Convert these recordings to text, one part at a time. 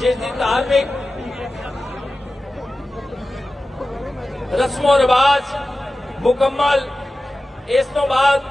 ਜਿਸ ਦੀ ਧਾਰਮਿਕ ਰਸਮੋ ਰਿਵਾਜ ਮੁਕੰਮਲ, ਇਸ ਤੋਂ ਬਾਅਦ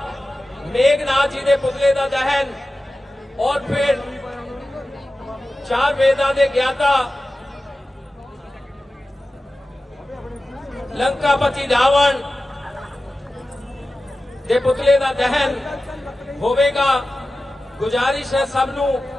ਮੇਘਨਾਥ ਜੀ ਦੇ ਪੁਤਲੇ ਦਾ ਦਹਨ ਔਰ ਫਿਰ ਚਾਰ ਵੇਦਾਂ ਦੇ ਗਿਆਤਾ ਲੰਕਾਪਤੀ ਰਾਵਣ ਦੇ ਪੁਤਲੇ ਦਾ ਦਹਨ ਹੋਵੇਗਾ। ਗੁਜਾਰਿਸ਼ ਹੈ ਸਭ ਨੂੰ।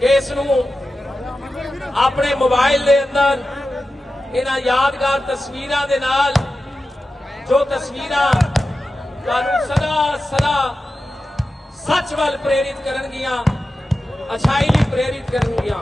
ਕਿ ਇਸ ਨੂੰ ਆਪਣੇ ਮੋਬਾਈਲ ਦੇ ਅੰਦਰ, ਇਹਨਾਂ ਯਾਦਗਾਰ ਤਸਵੀਰਾਂ ਦੇ ਨਾਲ, ਜੋ ਤਸਵੀਰਾਂ ਤੁਹਾਨੂੰ ਸਦਾ ਸਦਾ ਸੱਚ ਵੱਲ ਪ੍ਰੇਰਿਤ ਕਰਨਗੀਆਂ, ਅਛਾਈ ਲਈ ਪ੍ਰੇਰਿਤ ਕਰਨਗੀਆਂ।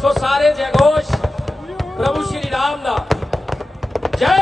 ਸੋ ਸਾਰੇ ਜੈਗੋਸ਼ ਪ੍ਰਭੂ ਸ਼੍ਰੀ ਰਾਮ ਦਾ। ਜੈ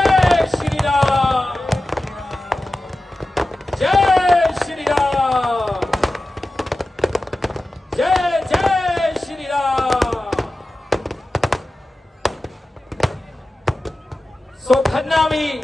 ਸੋ ਖੰਨਾ ਵੀ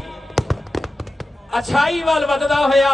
ਅਛਾਈ ਵੱਲ ਵੱਧਦਾ ਹੋਇਆ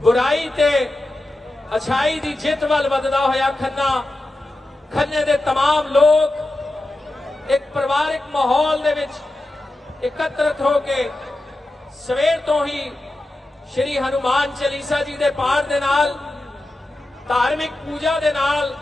ਬੁਰਾਈ ਤੇ ਅਛਾਈ ਦੀ ਜਿੱਤ ਵੱਲ ਵੱਧਦਾ ਹੋਇਆ ਖੰਨਾ ਖੰਨੇ ਦੇ तमाम ਲੋਕ ਇੱਕ ਪਰਿਵਾਰਿਕ ਮਾਹੌਲ ਦੇ ਵਿੱਚ ਇਕੱਤਰਤ ਹੋ ਕੇ ਸਵੇਰ ਤੋਂ ਹੀ ਸ਼੍ਰੀ ਹਨੂਮਾਨ ਚਾਲੀਸਾ ਜੀ ਦੇ ਪਾਠ ਦੇ ਨਾਲ ਧਾਰਮਿਕ ਪੂਜਾ ਦੇ ਨਾਲ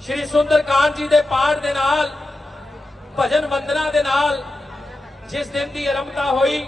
ਸ਼੍ਰੀ ਸੁੰਦਰਕਾਂਡ ਜੀ ਦੇ ਪਾਠ ਦੇ ਨਾਲ ਭਜਨ ਵੰਦਨਾ ਦੇ ਨਾਲ ਜਿਸ ਦਿਨ ਦੀ ਆਰੰਭਤਾ ਹੋਈ,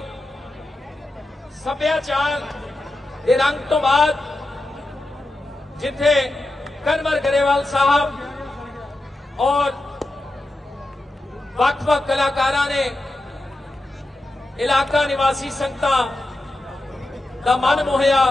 ਸੱਭਿਆਚਾਰ ਦੇ ਰੰਗ ਤੋਂ ਬਾਅਦ ਜਿੱਥੇ ਕਨਵਰ ਗਰੇਵਾਲ ਸਾਹਿਬ ਔਰ ਵੱਖ-ਵੱਖ ਕਲਾਕਾਰਾਂ ਨੇ ਇਲਾਕਾ ਨਿਵਾਸੀ ਸੰਗਤਾਂ ਦਾ ਮਨ ਮੋਹਿਆ।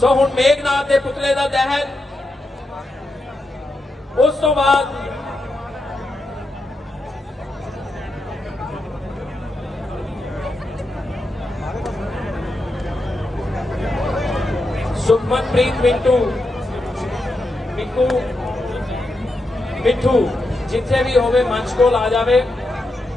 ਸੋ ਹੁਣ ਮੇਘਨਾਥ ਦੇ ਪੁਤਲੇ ਦਾ ਦਹਨ ਤੋਂ ਬਾਅਦ ਸੁਖਮਨਪ੍ਰੀਤ ਮਿੰਟੂ ਮਿੰਟੂ ਮਿੱਠੂ ਜਿੱਥੇ ਵੀ ਹੋਵੇ ਮੰਚ ਕੋਲ ਆ ਜਾਵੇ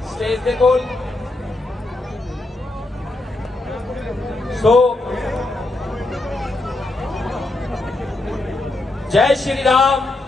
ਸਟੇਜ ਦੇ ਕੋਲ ਸੋ ਜੈ ਸ਼੍ਰੀ ਰਾਮ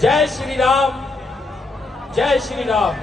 ਜੈ ਸ਼੍ਰੀ ਰਾਮ, ਜੈ ਸ਼੍ਰੀ ਰਾਮ।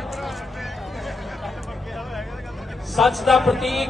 ਸੱਚ ਦਾ ਪ੍ਰਤੀਕ,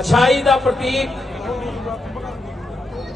ਅਛਾਈ ਦਾ ਪ੍ਰਤੀਕ,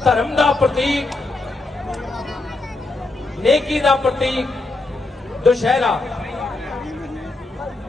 ਧਰਮ ਦਾ ਪ੍ਰਤੀਕ, ਨੇਕੀ ਦਾ ਪ੍ਰਤੀਕ, ਦੁਸ਼ਹਿਰਾ,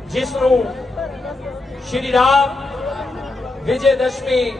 ਜਿਸ ਨੂੰ ਸ਼੍ਰੀ ਰਾਮ ਵਿਜੇ ਦਸ਼ਮੀ